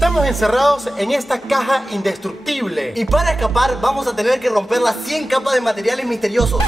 Estamos encerrados en esta caja indestructible. Y para escapar vamos a tener que romper las 100 capas de materiales misteriosos.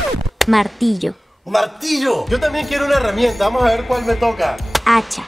Martillo. ¡Martillo! Yo también quiero una herramienta, vamos a ver cuál me toca. Hacha.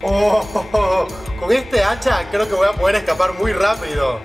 Oh, con este hacha creo que voy a poder escapar muy rápido.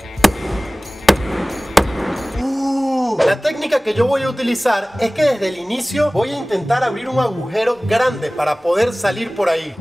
Uh, La técnica que yo voy a utilizar es que desde el inicio voy a intentar abrir un agujero grande para poder salir por ahí.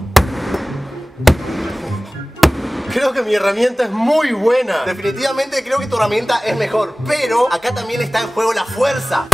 Creo que mi herramienta es muy buena. definitivamente creo que tu herramienta es mejor. Pero acá también está en juego la fuerza.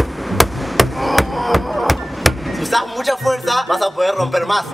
Si usas mucha fuerza, vas a poder romper más.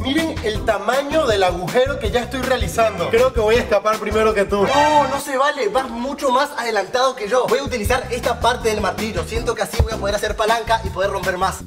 Miren el tamaño del agujero que ya estoy realizando. Creo que voy a escapar primero que tú. No, no se vale, vas mucho más adelantado que yo. Voy a utilizar esta parte del martillo. Siento que así voy a poder hacer palanca y poder romper más.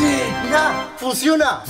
Sí, mira, funciona.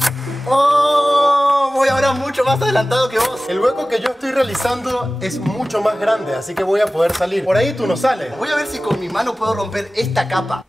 Oh, voy ahora mucho más adelantado que vos. El hueco que yo estoy realizando es mucho más grande, así que voy a poder salir. Por ahí tú no sales. Voy a ver si con mi mano puedo romper esta capa.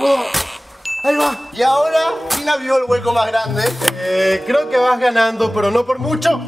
Oh, ahí va. Y ahora, ¿quién abrió el hueco más grande? Eh, creo que vas ganando, pero no por mucho.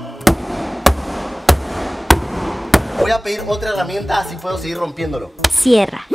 Voy a pedir otra herramienta, así puedo seguir rompiéndolo. Sierra.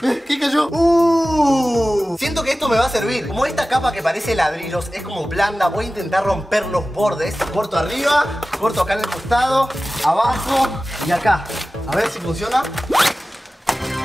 ¿Qué cayó? Uh, siento que esto me va a servir. Como esta capa que parece ladrillos es como blanda, voy a intentar romper los bordes. Corto arriba, corto acá en el costado, abajo y acá. A ver si funciona.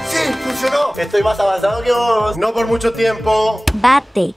¡Sí! ¡Funcionó! Estoy más avanzado que vos. No por mucho tiempo. Bate.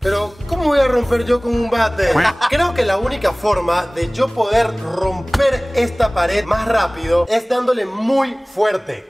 Pero, ¿cómo voy a romper yo con un bate? Creo que la única forma de yo poder romper esta pared más rápido es dándole muy fuerte.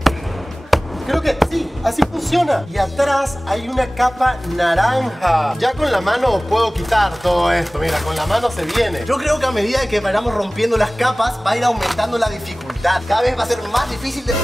Creo que sí, así funciona. Y atrás hay una capa naranja. Ya con la mano puedo quitar todo esto. Mira, con la mano se viene. Yo creo que a medida que vayamos rompiendo las capas va a ir aumentando la dificultad. Cada vez va a ser más difícil de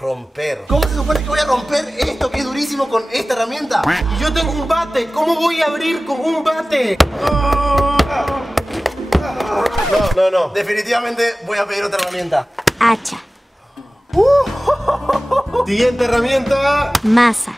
romper. ¿Cómo se supone que voy a romper esto que es durísimo con esta herramienta? Y yo tengo un bate. ¿Cómo voy a abrir con un bate? No, no, no. Definitivamente voy a pedir otra herramienta. Hacha. Siguiente herramienta. Masa.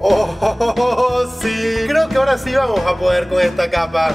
Oh, sí. Creo que ahora sí vamos a poder con esta capa.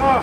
Ah,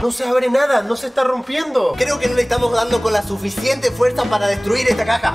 No se abre nada, no se está rompiendo. Creo que no le estamos dando con la suficiente fuerza para destruir esta caja.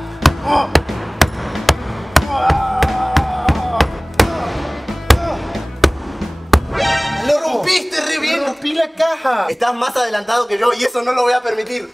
¡Lo rompiste re bien! Rompí la caja. Estás más adelantado que yo y eso no lo voy a permitir.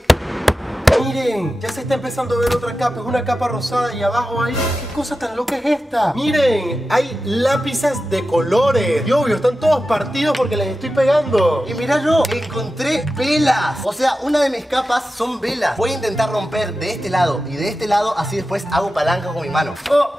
Miren, ya se está empezando a ver otra capa. Es una capa rosada y abajo hay. ¿Qué cosa tan loca es esta? Miren, hay lápices de colores. Y obvio, están todos partidos porque les estoy pegando. Y mira yo, encontré velas. O sea, una de mis capas son velas. Voy a intentar romper de este lado y de este lado, así después hago palanca con mi mano. Oh,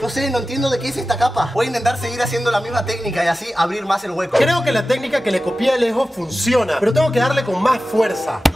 No sé, no entiendo de qué es esta capa. Voy a intentar seguir haciendo la misma técnica y así abrir más el hueco. creo que la técnica que le copié a Alejo funciona, pero tengo que darle con más fuerza.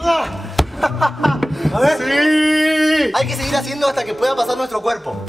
A ver. ¡Sí! Hay que seguir haciendo hasta que pueda pasar nuestro cuerpo.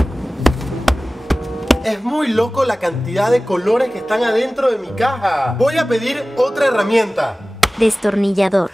Es muy loco la cantidad de colores que están adentro de mi caja. Voy a pedir otra herramienta. Destornillador.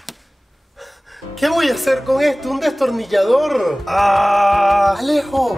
¿Qué voy a hacer con esto? ¿Un destornillador? ¡Ah! Alejo,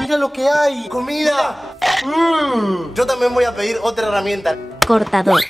mira lo que hay. ¡Comida! Mmm. Yo también voy a pedir otra herramienta. Cortador.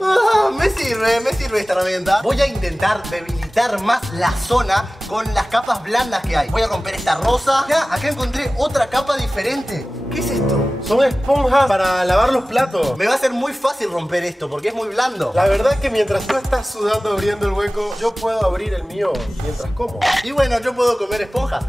Ah, me sirve, me sirve esta herramienta. Voy a intentar debilitar más la zona con las capas blandas que hay. Voy a romper esta rosa. Ya, acá encontré otra capa diferente. ¿Qué es esto? Son esponjas para lavar los platos. Me va a ser muy fácil romper esto porque es muy blando. La verdad es que mientras tú estás sudando abriendo el hueco, yo puedo abrir el mío mientras como. Y bueno, yo puedo comer esponjas.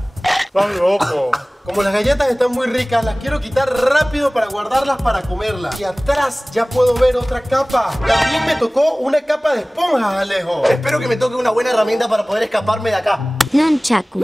Estás loco. Como las galletas están muy ricas, las quiero quitar rápido para guardarlas para comerlas. Y atrás ya puedo ver otra capa. También me tocó una capa de esponjas, Alejo. Espero que me toque una buena herramienta para poder escaparme de acá. Nunchaku.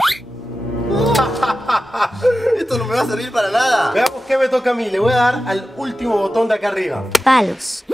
Esto no me va a servir para nada. Veamos qué me toca a mí. Le voy a dar al último botón de acá arriba. Palos.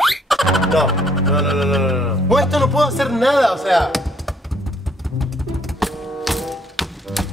No, no, no, no, no, no. no. Con esto no puedo hacer nada, o sea.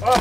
Ah.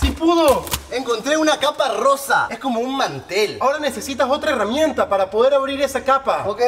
¡Sí pudo! Encontré una capa rosa. Es como un mantel. Ahora necesitas otra herramienta para poder abrir esa capa. Ok.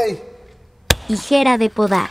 Tijera de podar.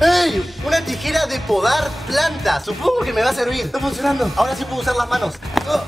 ¡Ey! Una tijera de podar plantas. Supongo que me va a servir. Está funcionando. Ahora sí puedo usar las manos. Oh,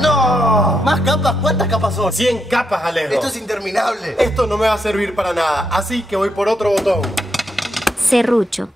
¡No! capas? ¿Cuántas capas son? 100 capas, Alejo. Esto es interminable. Esto no me va a servir para nada, así que voy por otro botón. Serrucho.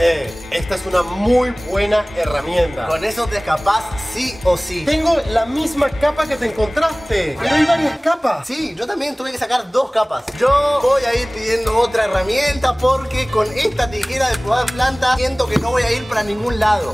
Eh, esta es una muy buena herramienta. Con eso te escapás sí o sí. Tengo la misma capa que te encontraste, pero hay varias capas. Sí, yo también tuve que sacar dos capas. Yo voy a ir pidiendo otra herramienta porque con esta tijera de podar planta siento que no voy a ir para ningún lado.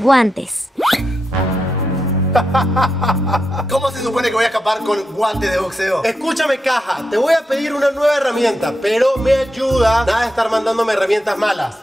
Guantes. ¿Cómo se supone que voy a escapar con guantes de boxeo? Escúchame, caja, te voy a pedir una nueva herramienta, pero me ayuda nada de estar mandándome herramientas malas.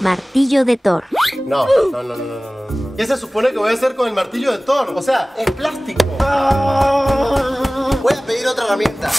Martillo de Thor. No, no, no, no, no, no. ¿Qué se supone que voy a hacer con el martillo de Thor? O sea, es plástico. Voy a pedir otra herramienta.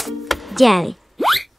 Llave.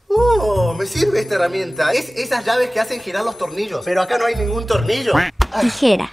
Oh, me sirve esta herramienta. Es esas llaves que hacen girar los tornillos. Pero acá no hay ningún tornillo. Tijera.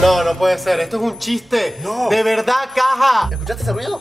No, no puede ser, esto es un chiste. No. De verdad, caja. ¿Escuchaste ese ruido?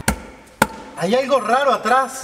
Hay algo raro atrás.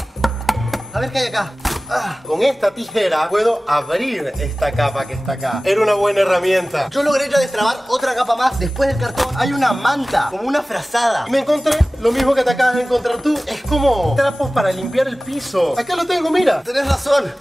A ver qué hay acá. Ah, Con esta tijera puedo abrir esta capa que está acá. Era una buena herramienta. yo logré ya destrabar otra capa más. Después del cartón hay una manta, como una frazada. Y me encontré lo mismo que te acabas de encontrar tú. Es como trapos para limpiar el piso. Acá lo tengo, mira. Tenés razón.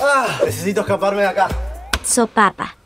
Ah, necesito escaparme de acá. Sopapa.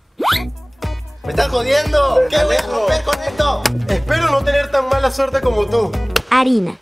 ¿Me están jodiendo? ¿Qué voy a romper con esto? Espero no tener tan mala suerte como tú. Harina.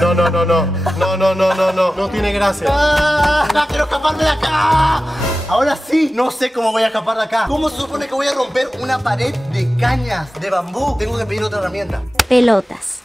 No, no, no, no. No, no, no, no, no. No tiene gracia. ¡Ah! ¡No quiero escaparme de acá! Ahora sí, no sé cómo voy a escapar de acá. ¿Cómo se supone que voy a romper una pared de cañas, de bambú? Tengo que pedir otra herramienta. Pelotas.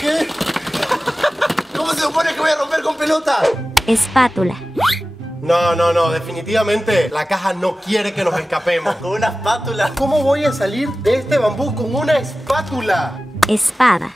¿Qué? ¿Cómo se supone que voy a romper con pelota? Espátula. No, no, no. Definitivamente la caja no quiere que nos escapemos. Con una espátula. ¿Cómo voy a salir de este bambú con una espátula? Espada.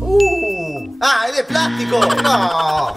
Uh. ¡Ah, es de plástico! ¡No!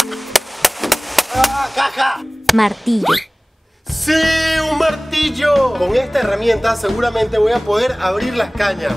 ¡Ah, caja! Martillo. ¡Sí! ¡Un martillo! Con esta herramienta seguramente voy a poder abrir las cañas.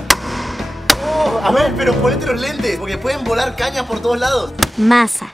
Oh, a ver, pero ponete los lentes, porque pueden volar cañas por todos lados. Masa.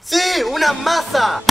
¡Sí! ¡Una masa!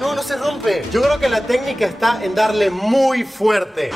No, no se rompe. Yo creo que la técnica está en darle muy fuerte.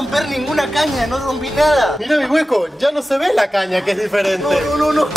Romper ninguna caña, no rompí nada. Mira mi hueco, ya no se ve la caña que es diferente. No, no, no, no.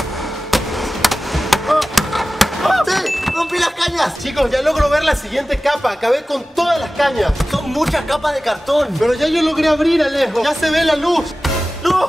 Ah, ¡Sí! ¡Rompí las cañas! Chicos, ya logro ver la siguiente capa. Acabé con todas las cañas. Son muchas capas de cartón. Pero ya yo logré abrir, Alejo. Ya se ve la luz. ¡No! ¡No!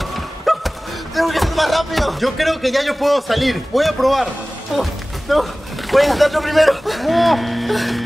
¡Tengo que ser más rápido! Yo creo que ya yo puedo salir. Voy a probar. ¡No! ¡No! ¡Voy a intentarlo primero! ¡No!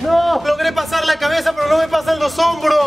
¡No! Logré pasar la cabeza, pero no me pasan los hombros.